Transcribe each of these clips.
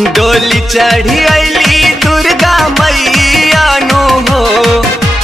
डोली चढ़ी अली दुर्गा मैया नो हो।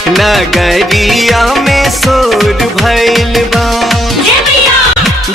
नगरिया में शोर भैल बा।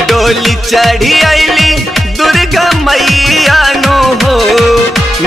डोली चढ़ी अली दुर्गा मैया नो हो।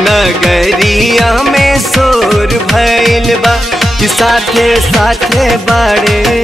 नगरिया में शोर भैल बा। साथे साथे बाड़े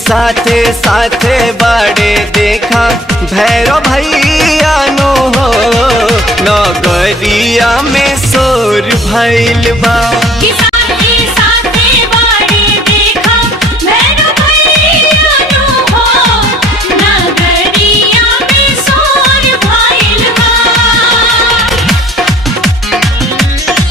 साथे साथे बाड़े देखा। भैरव भैया नो नगरिया में सोर भैल बा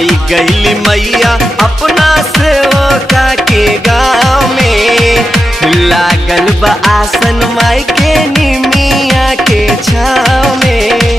आई गई मैया अपना सेवका के गाँव में। लागल बा आसन माई के निमिया के छाव में।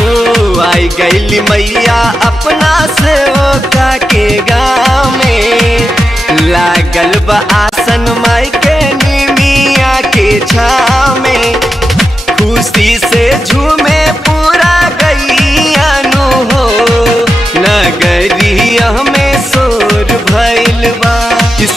ओ आई गई मैया अपना सेवका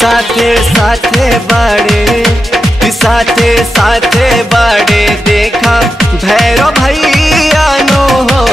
साथे साथे बड़े, साथे साथे बड़े देखा। भैरव भैया नो हो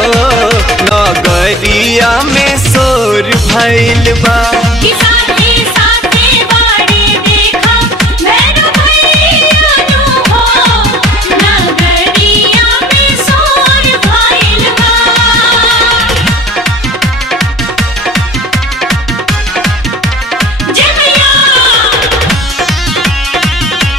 नगरिया में सोर भैलवा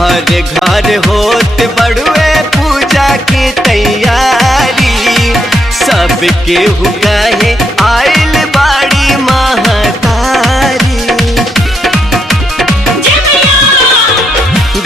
घर घर होत बड़ुए पूजा की तैयारी। सबके हुकाहे आइल बाड़ी महतारी।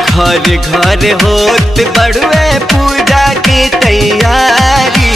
घर घर होत बड़ुए पूजा की तैयारी।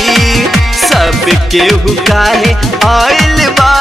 सबके हुकाहे आइल बाड़ी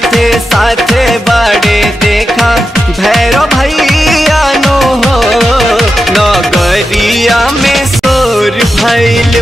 साथे साथे बड़े देखा। भैरव भैया नो हो नगरिया में सोर भैल